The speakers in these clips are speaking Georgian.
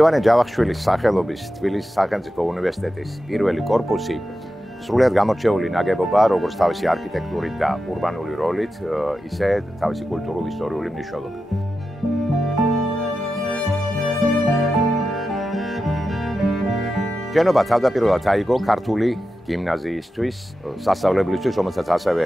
ივანე ჯავახიშვილის სახელობის თბილისის სახელმწიფო უნივერსიტეტის პირველი корпуსი სრულიად გამორჩეული ნაგებობაა, როგორც თავისი არქიტექტურით და ურბანული როლით, ისე თავისი კულტურულ-ისტორიული მნიშვნელობით. შენობა თავდაპირველად აიგო ქართული გიმნაზიისთვის, სასწავლებლისთვის, რომელსაც ასევე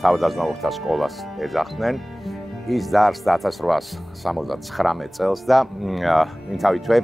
თავდაზნაურთა სკოლას ეძახდნენ. ის დაარსდა 1879 წელს და იმ თავითვე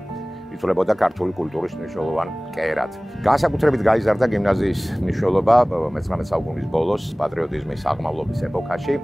ითვლებოდა ქართული კულტურის მნიშვნელოვან კერად. განსაკუთრებით გაიზარდა გიმნაზიის მნიშვნელობა მე-19 საუკუნის ბოლოს პატრიოტიზმის აღმავლობის ეპოქაში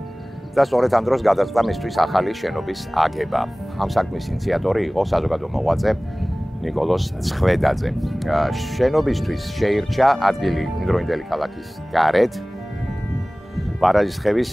და სწორედ ამ დროს გადაწყდა მისთვის ახალი შენობის აგება. ამ საქმის ინიციატორი იყო საზოგადო მოღვაწე ნიკოლოზ ცხვედაძე. შენობისთვის შეირჩა ადგილი იმდროინდელი ქალაქის გარეთ ვარაჟისხევის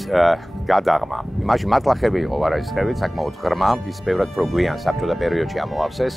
გადაღმა. იმაში მატლახები იყო ვარაჟისხევი, საკმაოდ ღრმა, ის ბევრად პროგვიან საბჭოთა პერიოდში ამოავსეს.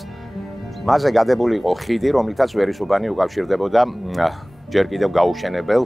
მასზე გადებული იყო ხიდი, რომლითაც ვერისუბანი უკავშირდებოდა ჯერ კიდევ გაუშენებელ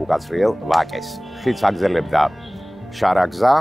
უკაცრიელ ვაკეს. ხიდს აგზელებდა შარაგზა,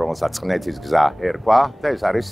რომელსაც წნეთის გზა ერქვა და ეს არის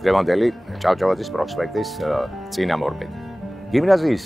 დღევანდელი ჭავჭავაძის პროსპექტის წინამორბედი. გიმნაზიის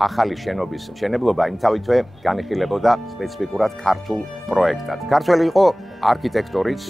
ახალი შენობის მშენებლობა იმთავითვე განიხილებოდა სპეციფიკურად ქართულ პროექტად. ქართველი იყო არქიტექტორიც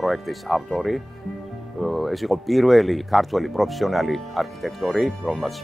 პროექტის ავტორი. ეს იყო პირველი ქართველი პროფესიონალი არქიტექტორი, რომელმაც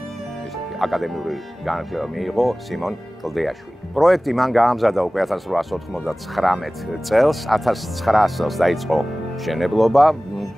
ესეთი აკადემიური განათლება მიიღო სიმონ კლდეაშვილი. პროექტი მან გაამზადა უკვე 1899 წელს, 1900 წელს დაიწყო მშენებლობა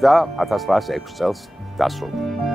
და 1906 წელს დასრულდა.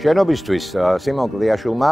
შენობისთვის სიმონ კლდიაშვილმა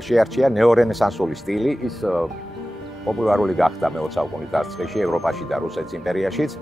შეარჩია ნეორენესანსული სტილი, ის პოპულარული გახდა მე-20 საუკუნის დასაწყისში ევროპაში და რუსეთის იმპერიაშიც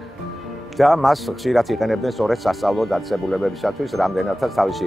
და მას ხშირად იყენებდნენ სწორედ სასწავლო დაწესებულებებისათვის, რამდენადაც თავისი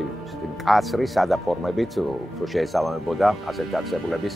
კაცრი სადაფორმებით უფრო შეესაბამებოდა ასეთ დაწესებულების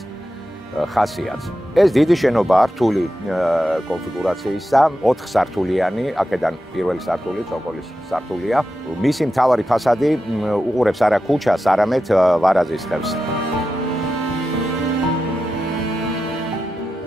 ხასიათს. ეს დიდი შენობაა რთული კონფიგურაციისა, 4 სართულიანი, აქედან პირველი სართული ცოკოლის სართულია. მისი მთავარი ფასადი უყურებს არა ქუჩას, არამედ ვარაზის ხევს.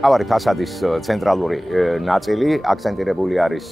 მთავარი ფასადის ცენტრალური ნაწილი აქცენტირებული არის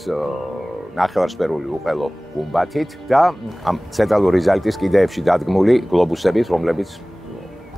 ნახევარსფერული უყელო გუმბათით და ამ ცენტრალური ზალტის კიდეებში დადგმული გლობუსებით, რომლებიც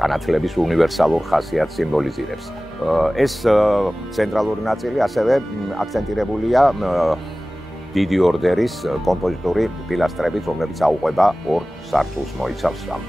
განათლების უნივერსალურ ხასიათს სიმბოლიზირებს. ეს ცენტრალური ნაწილი ასევე აქცენტირებულია დიდი ორდერის კომპოზიტური პილასტრებით, რომლებიც აუყვება ორ სართულს მოიცავს ამ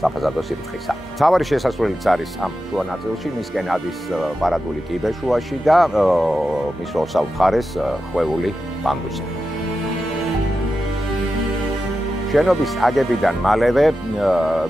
საფაზადო სიბრტყისა. თავარი შესასვლელიც არის ამ შუა ნაწილში, მისკენ ადის პარადული კიბე შუაში და მის ორ საუთხარეს ხვეული პანდუსი. შენობის აგებიდან მალევე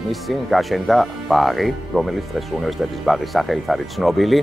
მის წინ გაშენდა ბაღი, რომელიც დღეს უნივერსიტეტის ბაღის სახელით არის ცნობილი.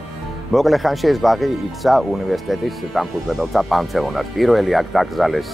მოკლე ხანში ეს ბაღი იქცა უნივერსიტეტის დამფუძნებელთა პანთეონად. პირველი აქ დაკრძალეს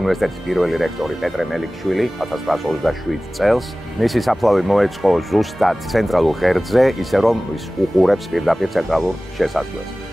უნივერსიტეტის პირველი რექტორი პეტრე მელიქსვილი 1927 წელს. მისი საფლავი მოეწყო ზუსტად ცენტრალურ ღერძზე, ისე რომ ის უყურებს პირდაპირ ცენტრალურ შესასვლელს.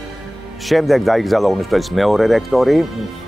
შემდეგ დაიგზალა უნივერსიტეტის მეორე რექტორი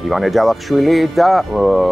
ივანე ჯავახიშვილი და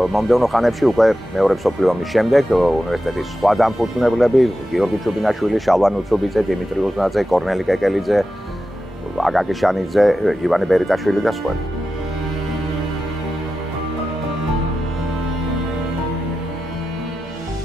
მომდევნო ხანებში უკვე მეორე მსოფლიო ომის შემდეგ უნივერსიტეტის სხვა დამფუძნებლები გიორგი ჩუბინაშვილი, შალვან უცუბიძე, დიმიტრი უზნაძე, კორნელი კეკელიძე, აკაკი შანიძე, ივანე ბერიტაშვილი და სხვა.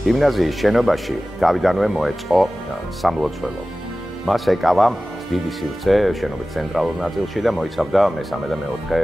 გიმნაზიის შენობაში დავიდანვე მოეწყო სამლოცველო. მას ეკავა დიდი სივრცე შენობის ცენტრალურ ნაწილში და მოიცავდა მესამე და მეოთხე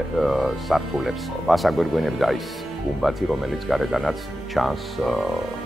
სართულებს. მასაგვირგვინებდა ის გუმბათი, რომელიც გარედანაც ჩანს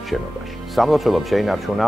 შენობაში. სამლოცველომ შეინარჩუნა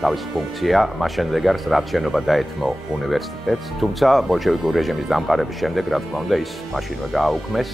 თავისი ფუნქცია, მას შემდეგაც რაც შენობა დაეთმო უნივერსიტეტს, თუმცა ბოლშევიკური რეჟიმის დამყარების შემდეგ, რა თქმა უნდა, ის მაშინვე გააუქმეს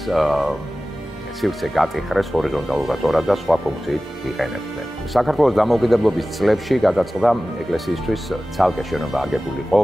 სივრცე გატიხრეს ჰორიზონტალურად და სხვა ფუნქციით იყენებდნენ. საქართველოს დამოუკიდებლობის წლებში გადაწყდა ეკლესიისთვის ცალკე შენობა აგებულიყო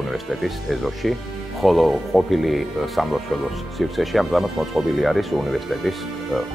უნივერსიტეტის ეზოში, ხოლო ყოფილი სამლოცველოს სივრცეში ამჟამად მოწყობილი არის უნივერსიტეტის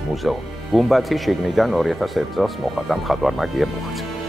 მუზეუმი. გუმბათი შიგნიდან 2001 წელს მოხატა მხატვარმა გიე მუხაძე.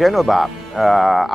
შენობა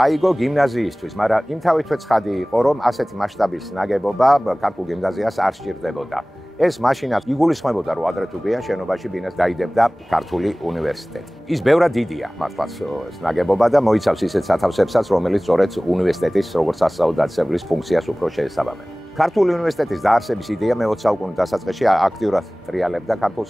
აიგო გიმნაზიისთვის, მაგრამ იმთავითვე ცხადი იყო, რომ ასეთი მასშტაბის ნაგებობა ქართულ გიმნაზიას არ სჭირდებოდა. ეს მაშინაც იგულისხმებოდა, რომ ადრე თუ გიან შენობაში ბინას დაიდებდა ქართული უნივერსიტეტი. ის ბევრად დიდია, მართლაც ეს ნაგებობა და მოიცავს ისეთ სათავსებსაც, რომელიც სწორედ უნივერსიტეტის როგორც სასწავლო-დაწესებლის ფუნქციას უფრო შეესაბამება. ქართული უნივერსიტეტის დაარსების იდეა მე-20 საუკუნის დასაწყისში აქტიურად ტრიალებდა ქართულ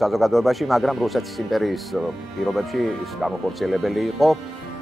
საზოგადოებაში, მაგრამ რუსეთის იმპერიის პირობებში ის განუხორციელებელი იყო.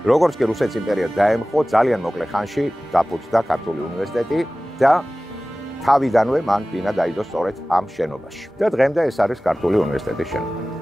როგორც კი რუსეთის იმპერია დაემხო, ძალიან მოკლე ხანში დაფუძნდა ქართული უნივერსიტეტი და თავიდანვე მან ბინა დაიდო სწორედ ამ შენობაში. და დღემდე ეს არის ქართული უნივერსიტეტის შენობა.